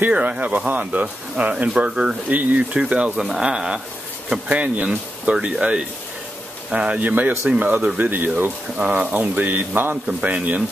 Here I have a Honda uh, inverter EU2000i Companion 30A. Uh, you may have seen my other video uh, on the non-companion,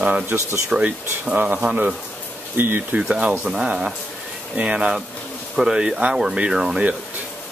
uh, just a straight uh, Honda EU2000i, and I put a hour meter on it.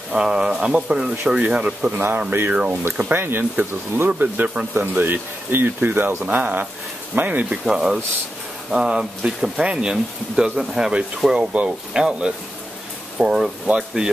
Uh, I'm going to to show you how to put an hour meter on the companion because it's a little bit different than the EU2000i, mainly because uh, the companion doesn't have a 12 volt outlet for like the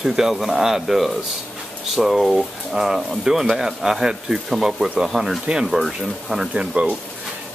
2000i does. So uh, doing that, I had to come up with a 110 version, 110 volt.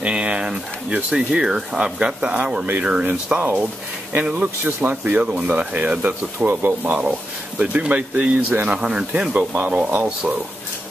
And you see here, I've got the hour meter installed, and it looks just like the other one that I had. That's a 12 volt model. They do make these in a 110 volt model also.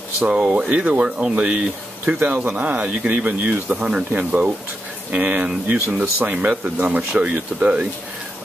So either on the 2000i, you can even use the 110 volt, and using the same method that I'm going to show you today,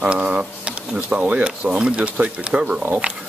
uh, install it. So I'm going to just take the cover off.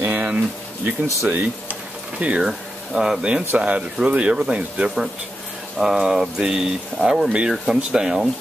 And you can see here uh, the inside is really everything's different. Uh, the hour meter comes down.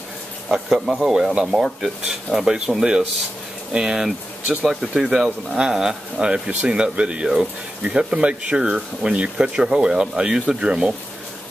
I cut my hoe out. I marked it uh, based on this. And just like the 2000i uh, if you've seen that video you have to make sure when you cut your hoe out I use the Dremel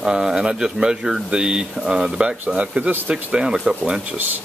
uh, and I just measured the uh, the backside because this sticks down a couple inches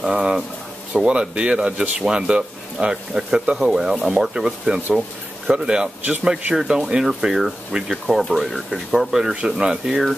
so what I did I just wind up I, I cut the hoe out. I marked it with a pencil, cut it out. Just make sure it don't interfere with your carburetor because your carburetor is sitting right here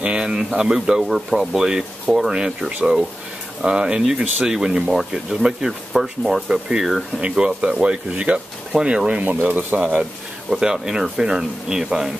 and I moved over probably quarter an inch or so. Uh, and you can see when you mark it, just make your first mark up here and go out that way because you got plenty of room on the other side without interfering anything.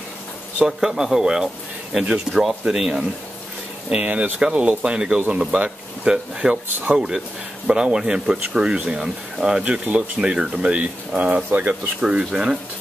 So I cut my hoe out and just dropped it in. And it's got a little thing that goes on the back that helps hold it but I went ahead and put screws in. Uh, it just looks neater to me. Uh, so I got the screws in it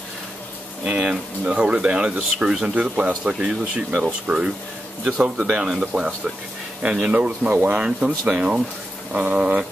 and hold it down it just screws into the plastic. I use a sheet metal screw. Just holds it down in the plastic. And you notice my wiring comes down. Uh,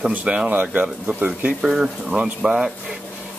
comes down. I got it go through the keeper it runs back.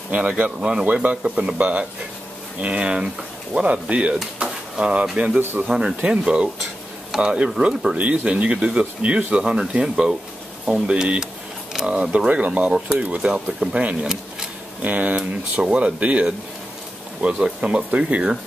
And I got it running way back up in the back. And what I did uh, being this is 110 volt uh, it was really pretty easy, and you could do this, use the 110 volt on the uh, the regular model too, without the companion. And so what I did was I come up through here,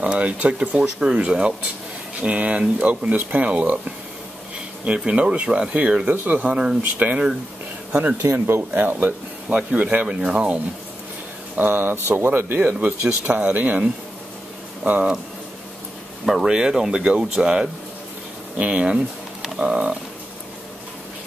uh, you take the four screws out, and you open this panel up. And if you notice right here, this is a 100 standard 110 volt outlet like you would have in your home. Uh, so what I did was just tie it in uh, my red on the gold side and uh,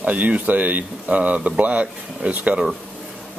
I used a uh, the black. It's got a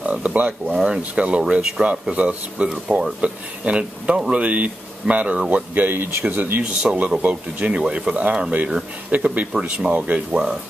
uh, the black wire and it's got a little red stripe because I split it apart. But and it don't really matter what gauge because it uses so little voltage anyway for the hour meter. It could be pretty small gauge wire.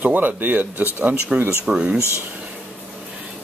So what I did, just unscrew the screws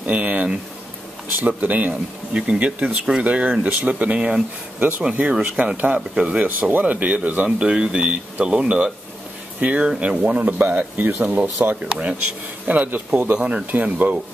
and slipped it in. You can get to the screw there and just slip it in. This one here is kind of tight because of this. So what I did is undo the, the little nut here and one on the back using a little socket wrench and I just pulled the 110 volt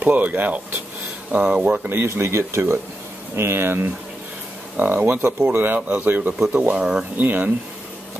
plug out uh, where I can easily get to it and uh, once I pulled it out I was able to put the wire in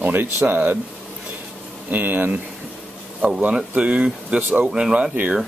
on each side and I'll run it through this opening right here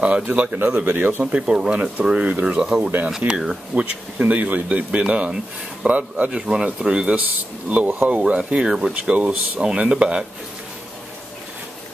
uh, just like another video, some people run it through, there's a hole down here, which can easily be done, but I, I just run it through this little hole right here, which goes on in the back,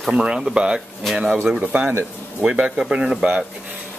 come around the back, and I was able to find it way back up in the back.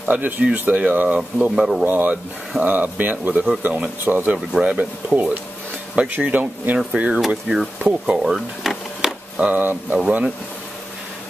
I just used a uh, little metal rod uh, bent with a hook on it, so I was able to grab it and pull it. Make sure you don't interfere with your pull cord. Uh, I run it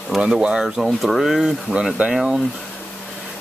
run the wires on through, run it down,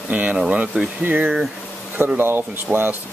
and I run it through here, cut it off and splice,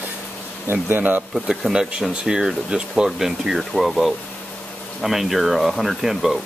and then I put the connections here that just plugged into your 12 volt. I mean your uh, 110 volt,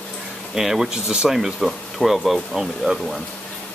and which is the same as the 12 volt on the other one.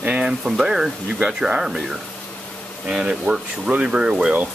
And from there, you've got your hour meter, and it works really very well.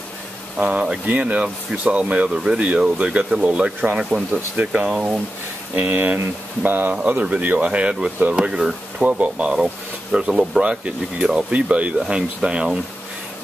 Uh, again, if you saw my other video, they've got the little electronic ones that stick on, and my other video I had with the regular 12 volt model, there's a little bracket you can get off eBay that hangs down,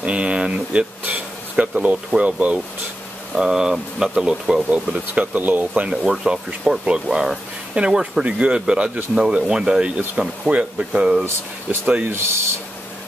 and it's got the little 12 volt Um, not the little 12 volt, but it's got the little thing that works off your spark plug wire. And it works pretty good, but I just know that one day it's going to quit because it stays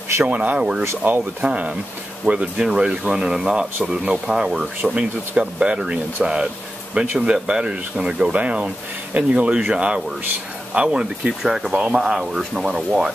showing hours all the time, whether the generator's running or not, so there's no power. So it means it's got a battery inside. Eventually that battery is going to go down and you're going to lose your hours. I wanted to keep track of all my hours no matter what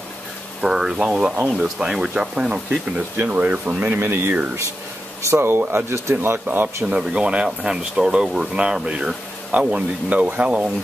for as long as I own this thing, which I plan on keeping this generator for many, many years. So I just didn't like the option of it going out and having to start over with an hour meter. I wanted to know how long,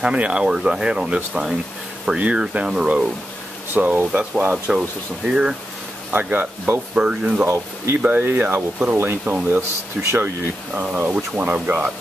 how many hours I had on this thing for years down the road. So that's why I chose this one here. I got both versions off eBay. I will put a link on this to show you uh, which one I've got.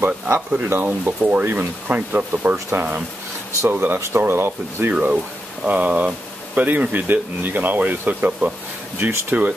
But I put it on before I even cranked up the first time so that I started off at zero. Uh, but even if you didn't, you can always hook up a juice to it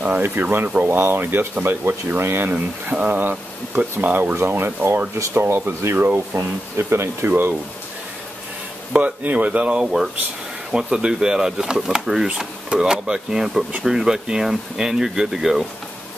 uh, if you run it for a while and guesstimate what you ran and uh, put some hours on it, or just start off at zero from if it ain't too old. But anyway, that all works. Once I do that, I just put my screws, put it all back in, put my screws back in, and you're good to go.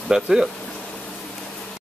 That's it.